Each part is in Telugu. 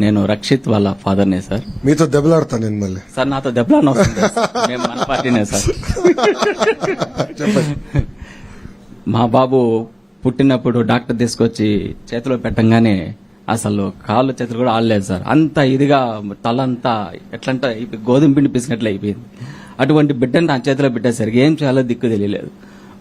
నేను రక్షిత్ వాళ్ళ ఫాదర్నే సార్. మీతో దెబ్బలాడతాను నేను మళ్ళీ. సార్ నాతో మేము మన పార్టీనే సార్. మా బాబు పుట్టినప్పుడు డాక్టర్ తీసుకొచ్చి చేతిలో పెట్టంగానే అసలు కాళ్ళు చేతులు కూడా ఆడలేదు సార్. అంత ఇదిగా తలంతా ఎట్లంట గోధుమ పిండి పిసినట్లు అయిపోయింది. అటువంటి బిడ్డను నా చేతిలో పెట్టేసరికి ఏం చేయాలో దిక్కు తెలియలేదు.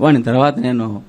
వాని తర్వాత నేను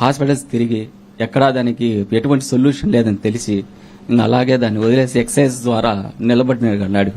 హాస్పిటల్స్ తిరిగి ఎక్కడా దానికి ఎటువంటి సొల్యూషన్ లేదని తెలిసి ఇంకా అలాగే దాన్ని వదిలేసి ఎక్సైజ్ ద్వారా నిలబడినాడు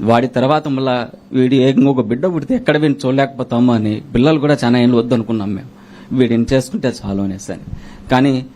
వాడి తర్వాత మళ్ళా వీడి ఇంకొక బిడ్డ పుడితే ఎక్కడ వీడిని చూడలేకపోతాము అని పిల్లలు కూడా చాలా ఏళ్ళు వద్దు అనుకున్నాం మేము వీడిని చేసుకుంటే చాలు అనేసి అని. కానీ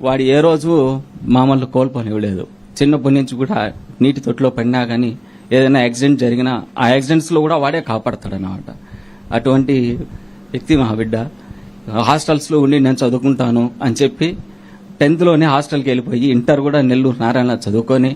వాడు ఏ రోజు మామూలు కోల్పోనివ్వలేదు. చిన్నప్పటి నుంచి కూడా నీటి తొట్టులో పడినా కానీ ఏదైనా యాక్సిడెంట్ జరిగినా ఆ యాక్సిడెంట్స్లో కూడా వాడే కాపాడతాడు అన్నమాట అటువంటి వ్యక్తి మా బిడ్డ హాస్టల్స్లో ఉండి నేను చదువుకుంటాను అని చెప్పి టెన్త్లోనే హాస్టల్కి వెళ్ళిపోయి ఇంటర్ కూడా నెల్లూరు నారాయణ చదువుకొని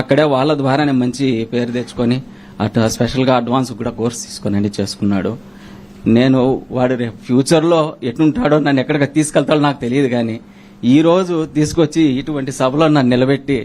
అక్కడే వాళ్ళ ద్వారానే మంచి పేరు తెచ్చుకొని అటు స్పెషల్గా అడ్వాన్స్ కూడా కోర్స్ తీసుకొని అన్ని చేసుకున్నాడు. నేను వాడు రేపు ఫ్యూచర్లో ఎటుంటాడో నన్ను ఎక్కడికి తీసుకెళ్తాడో నాకు తెలియదు కానీ ఈ రోజు తీసుకొచ్చి ఇటువంటి సభలో నన్ను నిలబెట్టి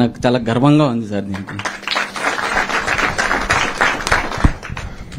నాకు చాలా గర్వంగా ఉంది సార్ దీనికి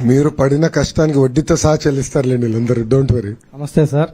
మీరు పడిన కష్టానికి వడ్డీతో సహా చెల్లిస్తారులేండి వీళ్ళందరూ డోంట్ వరీ నమస్తే సార్.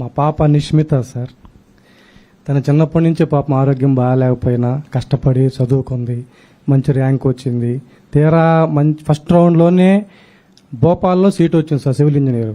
మా పాప నిష్మిత సార్. తన చిన్నప్పటి నుంచి పాపం ఆరోగ్యం బాగాలేకపోయినా కష్టపడి చదువుకుంది మంచి ర్యాంక్ వచ్చింది. తీరా మంచి ఫస్ట్ రౌండ్లోనే భోపాల్లో సీట్ వచ్చింది సార్ సివిల్ ఇంజనీర్.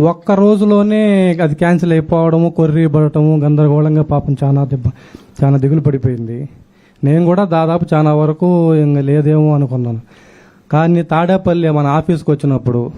ఒక్క రోజులోనే అది క్యాన్సిల్ అయిపోవడము కొర్రి పడటము గందరగోళంగా పాపం చాలా దెబ్బ చాలా దిగులు పడిపోయింది. నేను కూడా దాదాపు చాలా వరకు ఇంకా లేదేమో అనుకున్నాను. కానీ తాడేపల్లి మన ఆఫీస్కి వచ్చినప్పుడు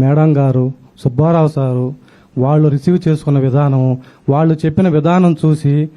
మేడం గారు సుబ్బారావు సారు వాళ్ళు రిసీవ్ చేసుకున్న విధానం వాళ్ళు చెప్పిన విధానం చూసి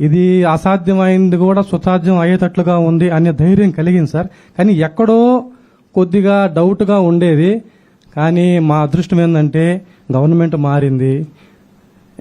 ఇది అసాధ్యమైంది కూడా సుసాధ్యం అయ్యేటట్లుగా ఉంది అనే ధైర్యం కలిగింది సార్. కానీ ఎక్కడో కొద్దిగా డౌట్గా ఉండేది. కానీ మా అదృష్టం ఏంటంటే గవర్నమెంట్ మారింది.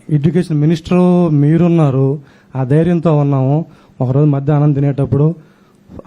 ఎడ్యుకేషన్ మినిస్టర్ మీరున్నారు. ఆ ధైర్యంతో ఉన్నాము. ఒకరోజు మధ్యాహ్నం తినేటప్పుడు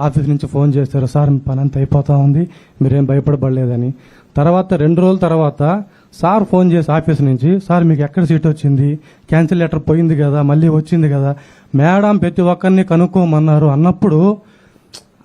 ఆఫీస్ నుంచి ఫోన్ చేశారు సార్ పని అంత అయిపోతా ఉంది. మీరేం భయపడబడలేదని. తర్వాత రెండు రోజుల తర్వాత సార్ ఫోన్ చేసి ఆఫీస్ నుంచి సార్ మీకు ఎక్కడ సీట్ వచ్చింది? క్యాన్సిల్ లెటర్ పోయింది కదా మళ్ళీ వచ్చింది కదా. మేడం ప్రతి ఒక్కరిని కనుక్కోమన్నారు అన్నప్పుడు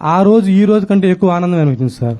ఆ రోజు ఈ రోజు కంటే ఎక్కువ ఆనందం అనిపించింది సార్.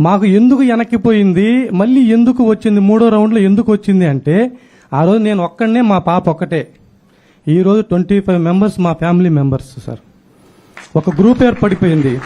మాకు ఎందుకు వెనక్కిపోయింది? మళ్ళీ ఎందుకు వచ్చింది? మూడో రౌండ్లో ఎందుకు వచ్చింది అంటే ఆ రోజు నేను ఒక్కడనే మా పాప ఒక్కటే. ఈ రోజు ట్వంటీ ఫైవ్ మెంబర్స్ మా ఫ్యామిలీ మెంబర్స్ సార్. ఒక గ్రూప్ ఏర్పడిపోయింది.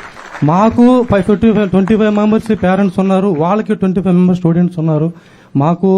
మాకు five fifty five twenty five members parents ఉన్నారు. వాళ్ళకి ట్వంటీ ఫైవ్ మెంబర్స్ స్టూడెంట్స్ ఉన్నారు. మాకు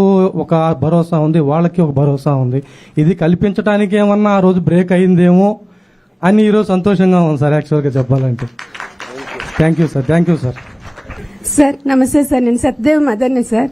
ఒక భరోసా ఉంది వాళ్ళకి ఒక భరోసా ఉంది. ఇది కల్పించడానికి ఏమన్నా ఆ రోజు బ్రేక్ అయిందేమో అని ఈరోజు సంతోషంగా ఉంది సార్ యాక్చువల్గా చెప్పాలంటే. Thank you sir thank you sir sir నమస్తే సార్. నేను సత్యదేవ్ మదర్ని సార్.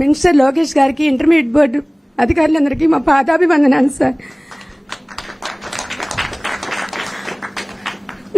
మినిస్టర్ లోకేష్ గారికి ఇంటర్మీడియట్ బోర్డు అధికారులందరికీ మా పాదాభివందనాలు సార్.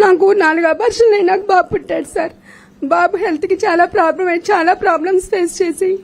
నాకు నాలుగు అబార్షన్లు నాకు బాబు పుట్టాడు సార్. బాబు హెల్త్కి చాలా ప్రాబ్లం అయ్యి చాలా ప్రాబ్లమ్స్ ఫేస్ చేసి.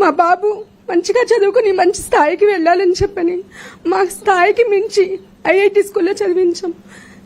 మా బాబు మంచిగా చదువుకుని మంచి స్థాయికి వెళ్ళాలని చెప్పని. మా స్థాయికి మించి ఐఐటి స్కూల్లో చదివించాం.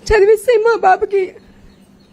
చదివిస్తే మా బాబుకి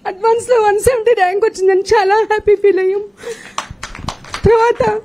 అడ్వాన్స్లో వన్ సెవెంటీ ర్యాంక్ వచ్చిందని చాలా హ్యాపీ ఫీల్ అయ్యాం. తర్వాత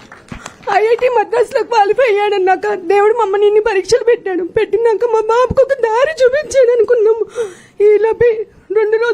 ఐఐటి మద్రాస్లో క్వాలిఫై అయ్యాడన్నాక దేవుడు మమ్మల్ని ఇన్ని పరీక్షలు పెట్టాడు. పెట్టినాక మా బాబుకు ఒక దారి చూపించాడు అనుకున్నాము ఈలోపే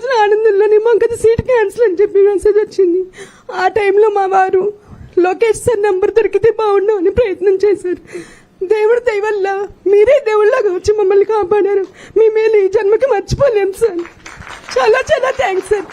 రోజుల ఆనందంలోనే మాకు అది సీట్ క్యాన్సిల్ అని చెప్పి మెసేజ్ వచ్చింది. ఆ టైంలో మా వారు లోకేష్ సార్ నంబర్ దొరికితే బాగుండు అని ప్రయత్నం చేశారు. దేవుడు దయవల్ల మీరే దేవుళ్ళగా వచ్చి మమ్మల్ని కాపాడారు. మీ మేలు ఈ జన్మకి మర్చిపోలేం సార్. చాలా చాలా థ్యాంక్స్ సార్.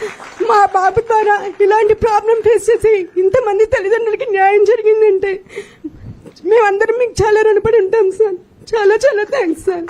మా బాబు ద్వారా ఇలాంటి ప్రాబ్లం ఫేస్ చేసి ఇంతమంది తల్లిదండ్రులకి న్యాయం జరిగిందంటే మేమందరం మీకు చాలా రుణపడి ఉంటాం సార్. చాలా చాలా థ్యాంక్స్ సార్.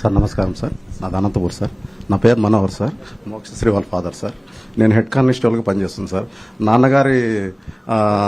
సార్ నమస్కారం సార్. నాది అనంతపూర్ సార్. నా పేరు మనోహర్ సార్. మోక్షశ్రీ వాళ్ళ ఫాదర్ సార్. నేను హెడ్ కానిస్టేబుల్గా పనిచేస్తున్నాను సార్. నాన్నగారి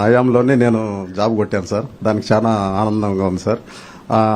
హయాంలోనే నేను జాబ్ కొట్టాను సార్. దానికి చాలా ఆనందంగా ఉంది సార్.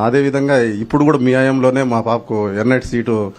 అదేవిధంగా ఇప్పుడు కూడా మీ హయాంలోనే మా పాపకు ఎన్ఐటి సీటు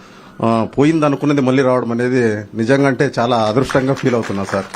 పోయింది అనుకున్నది మళ్ళీ రావడం అనేది నిజంగా అంటే చాలా అదృష్టంగా ఫీల్ అవుతున్నా sir.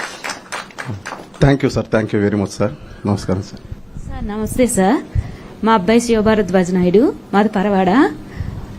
Thank you sir. Thank you very much sir. నమస్కారం సార్. సార్ నమస్తే సార్. మా అబ్బాయి శివభారద్వాజ్ నాయుడు మాది పరవాడ.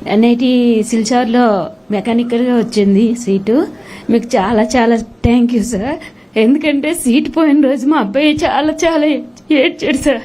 ఎన్ఐటి సిల్చార్లో మెకానికల్గా వచ్చింది సీటు. మీకు చాలా చాలా థ్యాంక్ యూ సార్. ఎందుకంటే సీట్ పోయిన రోజు మా అబ్బాయి చాలా చాలా ఏడ్చాడు సార్.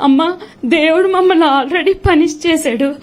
అమ్మ దేవుడు మమ్మల్ని ఆల్రెడీ పనిష్ చేశాడు.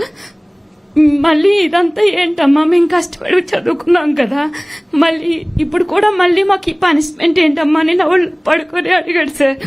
మళ్ళీ ఇదంతా ఏంటమ్మా? మేము కష్టపడి చదువుకున్నాం కదా. మళ్ళీ ఇప్పుడు కూడా మళ్ళీ మాకు ఈ పనిష్మెంట్ ఏంటమ్మా అని వాళ్ళు పడుకొని అడిగాడు సార్.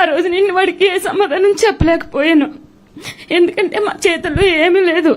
ఆ రోజు నేను వాడికి ఏ సమాధానం చెప్పలేకపోయాను. ఎందుకంటే మా చేతుల్లో ఏమీ లేదు.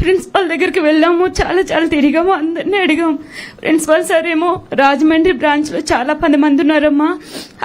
ప్రిన్సిపాల్ దగ్గరికి వెళ్ళాము. చాలా చాలా తిరిగాము. అందరినీ అడిగాము ప్రిన్సిపల్ సార్ ఏమో రాజమండ్రి బ్రాంచ్లో చాలా పది మంది ఉన్నారమ్మా.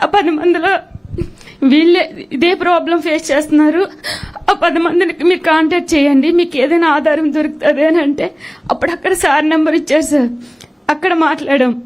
ఆ పది మందిలో వీళ్ళే ఇదే ప్రాబ్లం ఫేస్ చేస్తున్నారు. ఆ పది మందిని మీరు కాంటాక్ట్ చేయండి. మీకు ఏదైనా ఆధారం దొరుకుతుంది అని అంటే అప్పుడు అక్కడ సార్ నెంబర్ ఇచ్చారు సార్. అక్కడ మాట్లాడాం.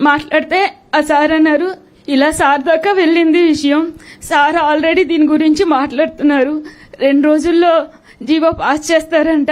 మాట్లాడితే ఆ సార్ అన్నారు ఇలా సార్ దాకా వెళ్ళింది విషయం. సార్ ఆల్రెడీ దీని గురించి మాట్లాడుతున్నారు. రెండు రోజుల్లో జీవో పాస్ చేస్తారంట.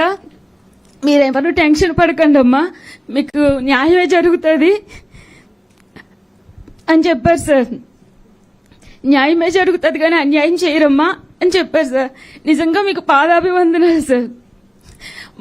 మీరెవరు టెన్షన్ పడకండి అమ్మా మీకు న్యాయమే జరుగుతుంది అని చెప్పారు సార్. న్యాయమే జరుగుతుంది కానీ అన్యాయం చేయరమ్మా అని చెప్పారు సార్. నిజంగా మీకు పాదాభివందనాలు సార్.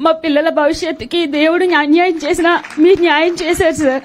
మా పిల్లల భవిష్యత్తుకి దేవుడు అన్యాయం చేసినా మీరు న్యాయం చేశారు సార్.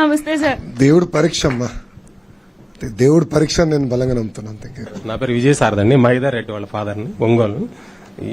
నమస్తే సార్. దేవుడు పరీక్ష అమ్మా. అంటే దేవుడు పరీక్ష నేను బలంగా నమ్ముతున్నాను థ్యాంక్ నా పేరు విజయ్ అండి మైదా రెడ్డి వాళ్ళ ఫాదర్ని ఒంగోలు.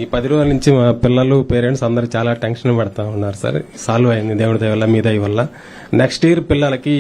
ఈ పది రోజుల నుంచి మా పిల్లలు పేరెంట్స్ అందరు చాలా టెన్షన్ పడతా ఉన్నారు సార్. సాల్వ్ అయింది దేవుడి దయ వల్ల మీ దయ వల్ల. నెక్స్ట్ ఇయర్ పిల్లలకి